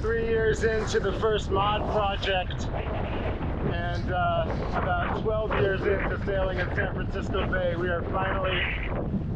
three years into the first mod project and uh, about 12 years into sailing in San Francisco Bay, we are finally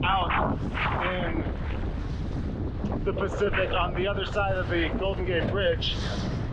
out in the Pacific on the other side of the Golden Gate Bridge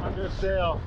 under sail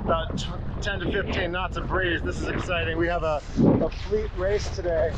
about 10 to 15 knots of breeze. This is exciting. We have a, a fleet race today.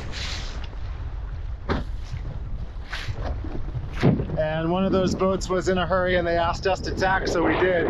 And one of those boats was in a hurry and they asked us to tack, so we did.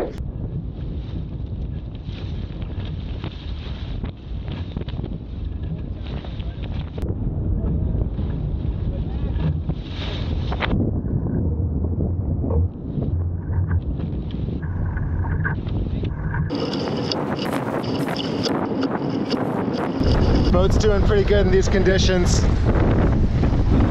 Boat's doing pretty good in these conditions.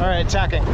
All right, tacking.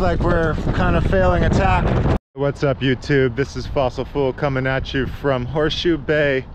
Like we're kind of failing attack. What's up YouTube? This is Fossil Fool coming at you from Horseshoe Bay,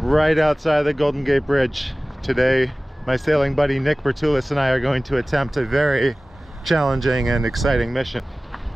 right outside the Golden Gate Bridge. Today, my sailing buddy Nick Bertulis and I are going to attempt a very challenging and exciting mission.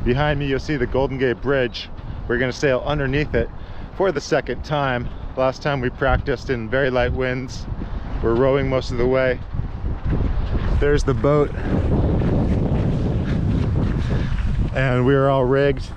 Behind me, you'll see the Golden Gate Bridge. We're gonna sail underneath it for the second time. Last time we practiced in very light winds. We're rowing most of the way. There's the boat and we are all rigged.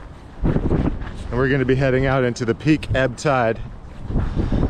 And we're going to be heading out into the peak ebb tide.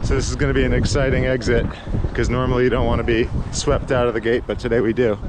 So this is going to be an exciting exit because normally you don't want to be swept out of the gate but today we do.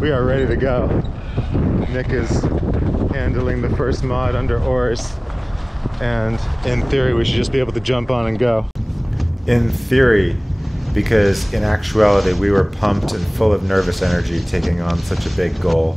We are ready to go. Nick is handling the first mod under oars and in theory we should just be able to jump on and go. In theory because in actuality we were pumped and full of nervous energy taking on such a big goal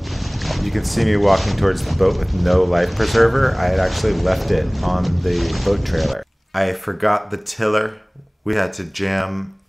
you can see me walking towards the boat with no life preserver. I had actually left it on the boat trailer. I forgot the tiller. We had to jam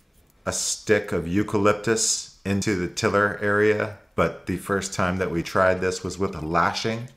a stick of eucalyptus into the tiller area, but the first time that we tried this was with a lashing.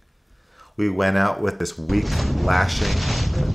We went out with this weak lashing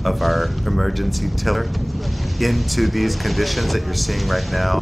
of our emergency tiller into these conditions that you're seeing right now.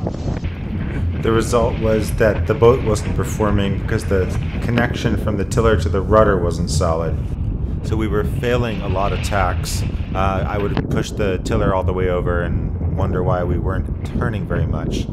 The result was that the boat wasn't performing because the connection from the tiller to the rudder wasn't solid. So we were failing a lot of tacks. Uh, I would push the tiller all the way over and wonder why we weren't turning very much.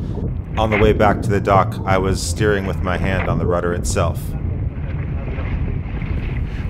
On the way back to the dock, I was steering with my hand on the rudder itself.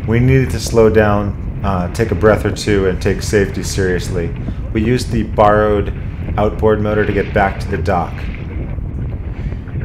We needed to slow down, uh, take a breath or two, and take safety seriously. We used the borrowed outboard motor to get back to the dock.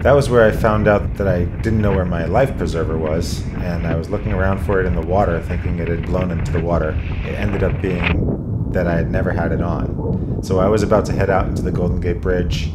That was where I found out that I didn't know where my life preserver was, and I was looking around for it in the water, thinking it had blown into the water. It ended up being that I had never had it on. So I was about to head out into the Golden Gate Bridge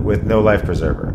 with no life preserver.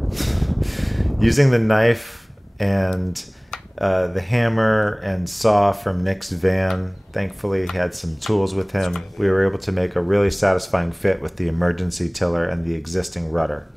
Using the knife and uh, the hammer and saw from Nick's van. Thankfully, he had some tools with him. We were able to make a really satisfying fit with the emergency tiller and the existing rudder.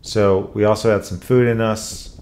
So we also had some food in us,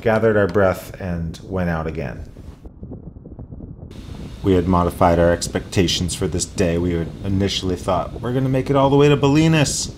gathered our breath, and went out again. We had modified our expectations for this day. We had initially thought we're going to make it all the way to Bolinas.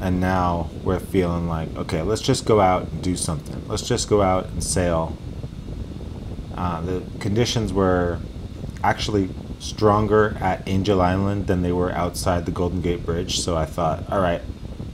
And now we're feeling like, okay, let's just go out and do something. Let's just go out and sail. Uh, the conditions were actually stronger at Angel Island than they were outside the Golden Gate Bridge. So I thought, all right,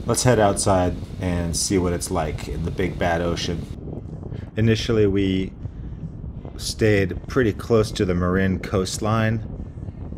let's head outside and see what it's like in the big bad ocean. Initially, we stayed pretty close to the Marin coastline,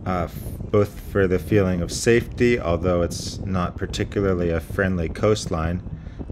uh, both for the feeling of safety, although it's not particularly a friendly coastline.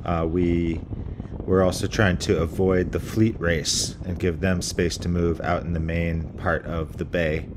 Uh, we were also trying to avoid the fleet race and give them space to move out in the main part of the bay.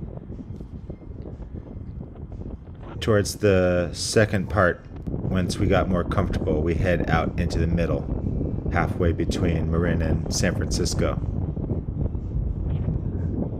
Towards the second part once we got more comfortable, we head out into the middle, halfway between Marin and San Francisco.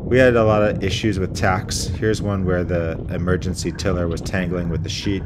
We had a lot of issues with tacks. Here's one where the emergency tiller was tangling with the sheet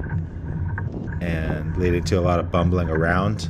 and leading to a lot of bumbling around,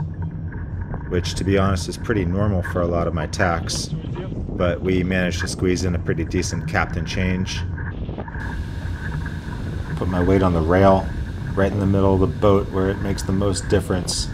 which to be honest is pretty normal for a lot of my tacks. But we managed to squeeze in a pretty decent captain change put my weight on the rail, right in the middle of the boat where it makes the most difference.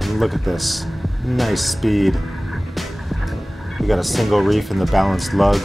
And look at this. Nice speed. We got a single reef in the balanced lug.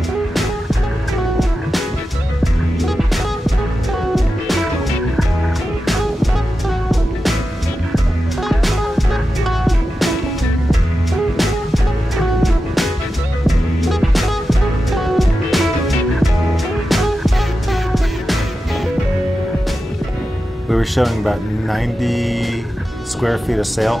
Square feet of sail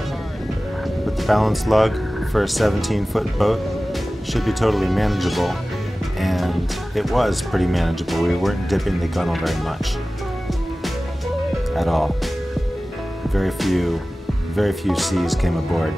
with the balanced lug for a 17 foot boat. Should be totally manageable, and it was pretty manageable. We weren't dipping the gunnel very much at all. Very few, very few seas came aboard.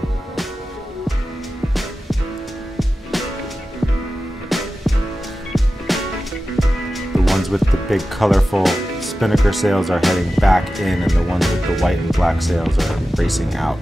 With the big colorful spinnaker sails are heading back in and the ones with the white and black sails are racing out.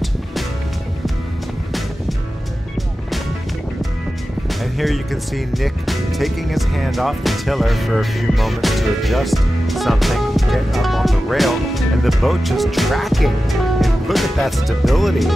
And here you can see Nick taking his hand off the tiller for a few moments to adjust something, get up on the rail, and the boat just tracking. And look at that stability.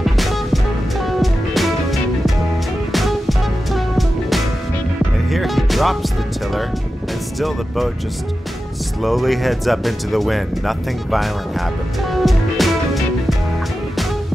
And here he drops the tiller, still the boat just slowly heads up into the wind. Nothing violent happened.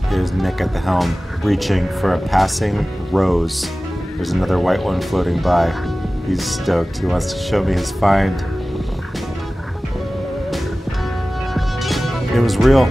Here's Nick at the helm, reaching for a passing rose. There's another white one floating by. He's stoked. He wants to show me his find. It was real.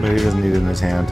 But he doesn't need it in his hand.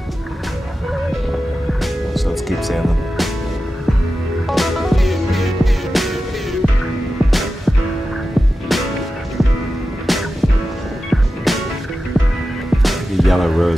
So let's keep sailing.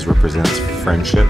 Represents friendship.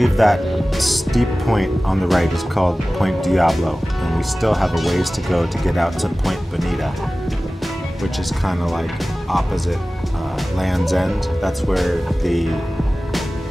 Believe that steep point on the right is called Point Diablo, and we still have a ways to go to get out to Point Bonita, which is kind of like opposite uh, Land's End. That's where the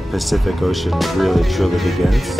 Pacific Ocean really truly begins.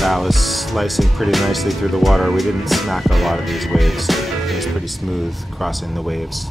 That was slicing pretty nicely through the water. We didn't smack a lot of these waves. It was pretty smooth crossing the waves.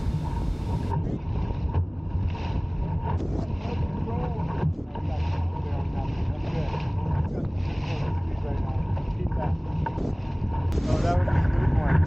Oh, that was a smooth one.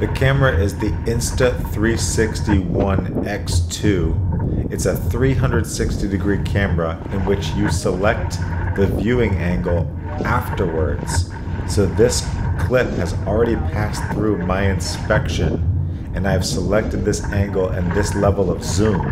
The camera is the Insta360 X2. It's a 360 degree camera in which you select the viewing angle afterwards. So this clip has already passed through my inspection and I've selected this angle and this level of zoom.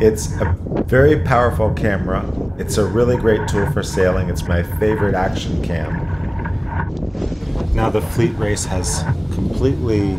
It's a very powerful camera. It's a really great tool for sailing. It's my favorite action cam. Now the fleet race has completely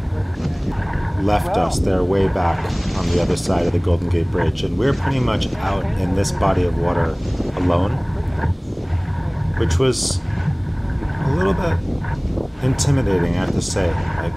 left us. They're way back on the other side of the Golden Gate Bridge, and we're pretty much out in this body of water alone, which was a little bit intimidating, I have to say. Like,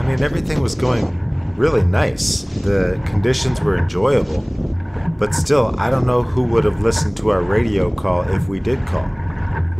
I mean, everything was going really nice. The conditions were enjoyable, but still, I don't know who would have listened to our radio call if we did call.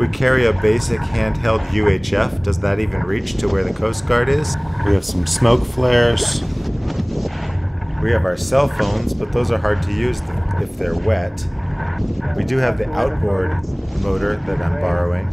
We carry a basic handheld UHF. Does that even reach to where the Coast Guard is? We have some smoke flares. We have our cell phones, but those are hard to use if they're wet. We do have the outboard motor that I'm borrowing.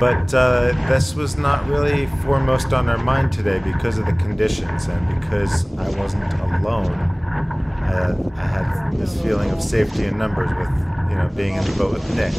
But uh, this was not really foremost on our mind today because of the conditions and because I wasn't alone. Uh, I had this feeling of safety in numbers with, you know, being in the boat with Nick.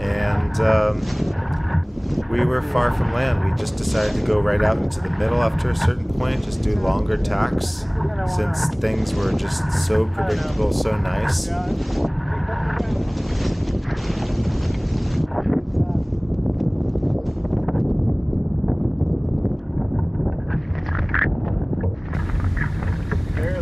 And um, we were far from land. We just decided to go right out into the middle after a certain point, just do longer tacks since things were just so predictable, so nice.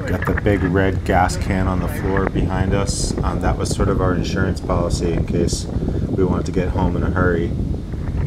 Got the big red gas can on the floor behind us. Um, that was sort of our insurance policy in case we wanted to get home in a hurry.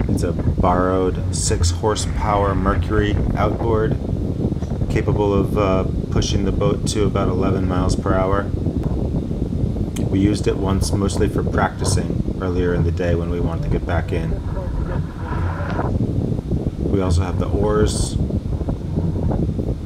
It's a borrowed 6 horsepower Mercury outboard capable of uh, pushing the boat to about 11 miles per hour. We used it once mostly for practicing earlier in the day when we wanted to get back in. We also have the oars,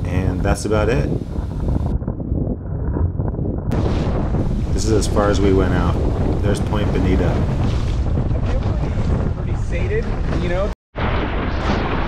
and that's about it. This is as far as we went out. There's Point Bonita. pretty sated, you know.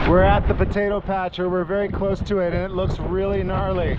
We're at the potato patch, or we're very close to it, and it looks really gnarly.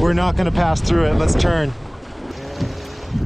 We're not going to pass through it. Let's turn.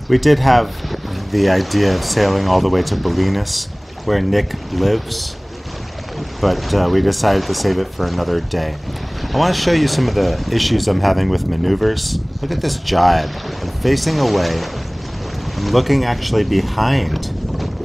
We did have the idea of sailing all the way to Bolinas, where Nick lives, but uh, we decided to save it for another day. I want to show you some of the issues I'm having with maneuvers. Look at this jibe. I'm facing away. I'm looking actually behind.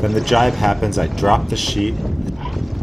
Then the jibe happens, I drop the sheet,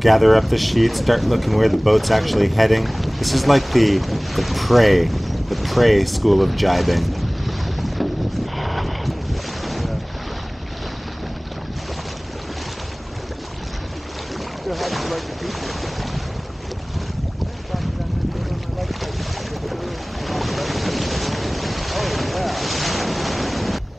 gather up the sheet, start looking where the boat's actually heading. This is like the the prey, the prey school of jibing.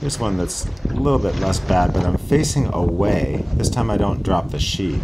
Here's one that's a little bit less bad, but I'm facing away. This time I don't drop the sheet.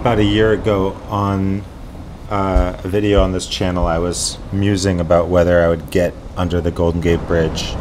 About a year ago on uh, a video on this channel, I was musing about whether I would get under the Golden Gate Bridge.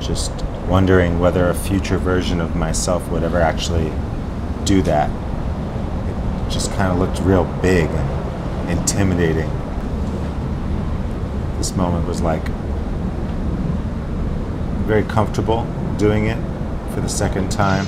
Just wondering whether a future version of myself would ever actually do that. It just kind of looked real big and intimidating. This moment was like very comfortable doing it for the second time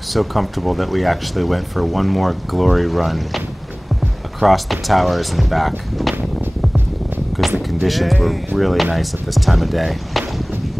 so comfortable that we actually went for one more glory run across the towers and back because the conditions were really nice at this time of day.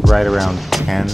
Right around 10.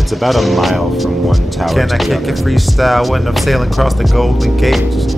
It's about a mile from one tower Can to I the kick other. it freestyle when I'm sailing across the Golden Gate?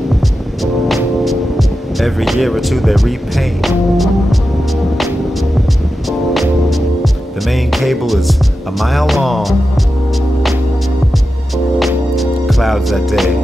Every year or two they repaint. The main cable is a mile long. Clouds that day.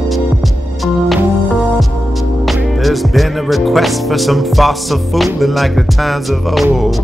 There's been a request for some fossil fooling like the times of old.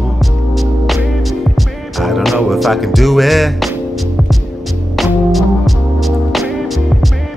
I don't know if I can do it.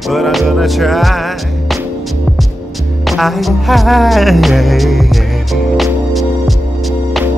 but I'm gonna try. I,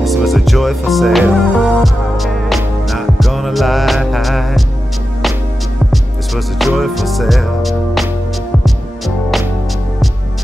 this was a joyful sail. Gonna lie. This was a joyful sail.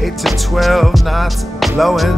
Eight to twelve knots blowing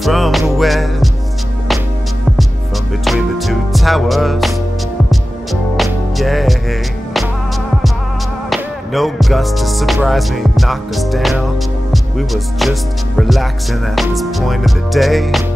from the west, from between the two towers. Yeah. No gust to surprise me, knock us down. We was just relaxing at this point of the day.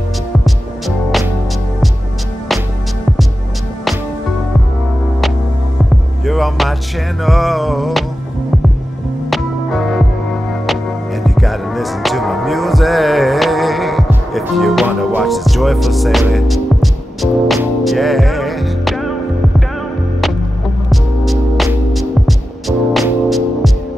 On my channel.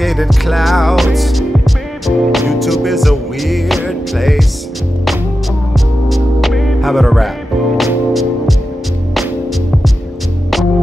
Clouds. YouTube is a weird place. How about a rap?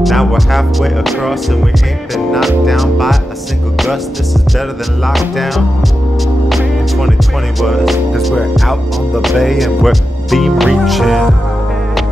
Now we're halfway across and we ain't been knocked down by a single gust. This is better than lockdown. In 2020 was, cause we're out on the bay and we're beam reaching.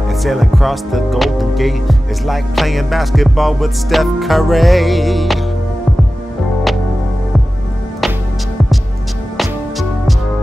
And sailing across the Golden Gate is like playing basketball with Steph Curry.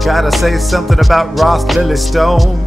Gotta say something about Ross Lillistone,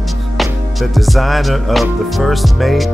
the designer of the first mate.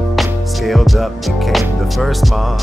Scaled up, became the first mod.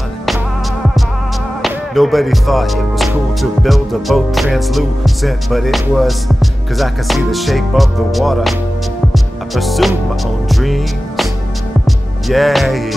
Nobody thought it was cool to build a boat translucent, but it was, cause I can see the shape of the water. I pursued my own dreams. Yay!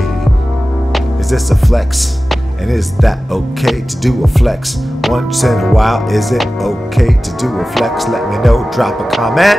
Is this a flex? And is that okay to do a flex? Once in a while, is it okay to do a flex? Let me know, drop a comment.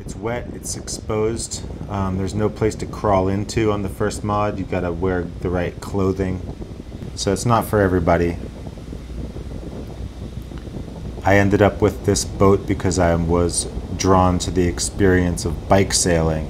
It's wet, it's exposed. Um, there's no place to crawl into on the first mod. You've got to wear the right clothing. So it's not for everybody. I ended up with this boat because I was drawn to the experience of bike sailing,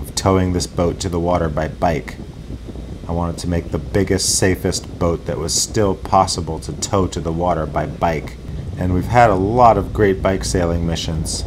of towing this boat to the water by bike. I wanted to make the biggest, safest boat that was still possible to tow to the water by bike. And we've had a lot of great bike sailing missions.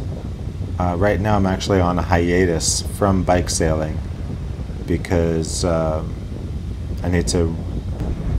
Uh, right now, I'm actually on a hiatus from bike sailing because um I need to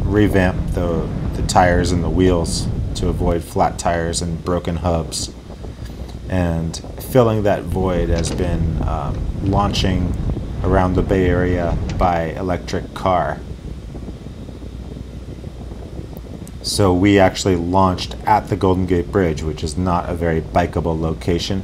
revamp the, the tires and the wheels to avoid flat tires and broken hubs. And filling that void has been um, launching around the Bay Area by electric car. So we actually launched at the Golden Gate Bridge, which is not a very bikeable location.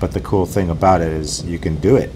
But the cool thing about it is you can do it.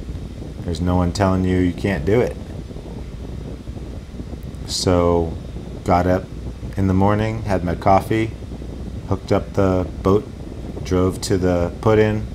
There's no one telling you you can't do it. So, got up in the morning, had my coffee, hooked up the boat, drove to the put in,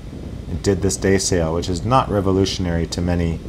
and did this day sail, which is not revolutionary to many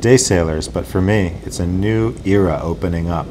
day sailors, but for me, it's a new era opening up.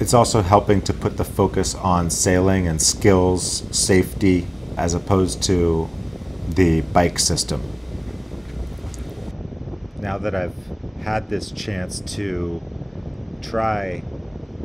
It's also helping to put the focus on sailing and skills, safety, as opposed to the bike system. Now that I've had this chance to try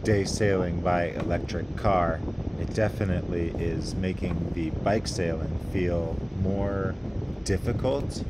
day sailing by electric car, it definitely is making the bike sailing feel more difficult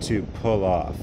to pull off.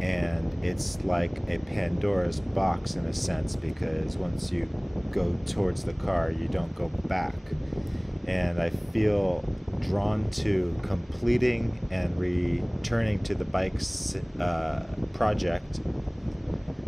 And it's like a Pandora's box in a sense because once you go towards the car, you don't go back. And I feel drawn to completing and returning to the bikes uh, project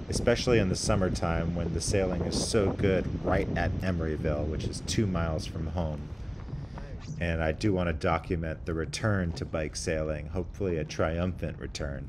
especially in the summertime when the sailing is so good right at Emeryville, which is two miles from home. And I do want to document the return to bike sailing, hopefully a triumphant return.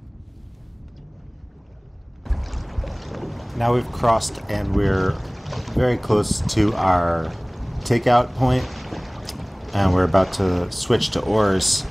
Now we've crossed and we're very close to our takeout point and we're about to switch to oars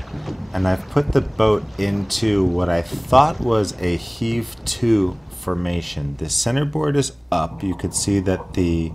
and I've put the boat into what I thought was a heave to formation. The centerboard is up. You could see that the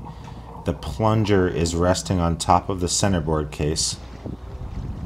the plunger is resting on top of the centerboard case.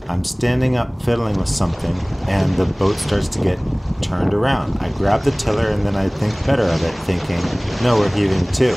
I'm standing up fiddling with something and the boat starts to get turned around. I grab the tiller and then I think better of it, thinking, no, we're heaving to.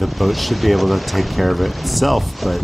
The boat should be able to take care of itself, but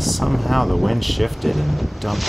somehow the wind shifted and dumped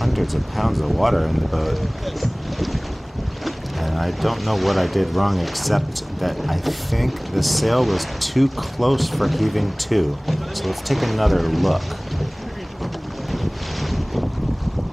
hundreds of pounds of water in the boat. And I don't know what I did wrong except that I think the sail was too close for heaving to. So let's take another look.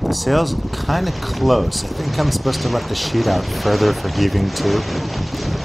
The sail's kind of close. I think I'm supposed to let the sheet out further for heaving to.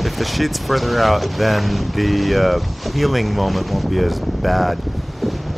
If the sheet's further out, then the uh, heeling moment won't be as bad.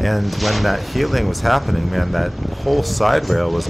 And when that heeling was happening, man, that whole side rail was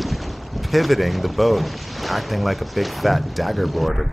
pivoting the boat, acting like a big fat dagger board.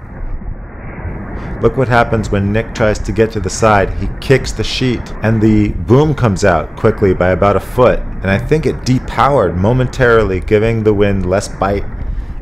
Look what happens when Nick tries to get to the side. He kicks the sheet, and the boom comes out quickly by about a foot. And I think it depowered momentarily, giving the wind less bite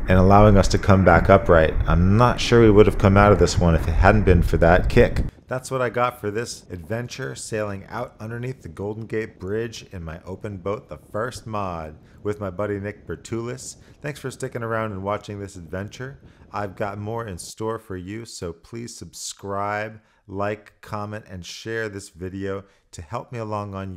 and allowing us to come back upright. I'm not sure we would have come out of this one if it hadn't been for that kick. That's what I got for this adventure, sailing out underneath the Golden Gate Bridge in my open boat, the first mod, with my buddy Nick Bertulis. Thanks for sticking around and watching this adventure. I've got more in store for you, so please subscribe, like, comment, and share this video to help me along on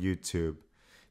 YouTube.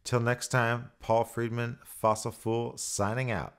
Till next time, Paul Freedman, Fossil Fool, signing out.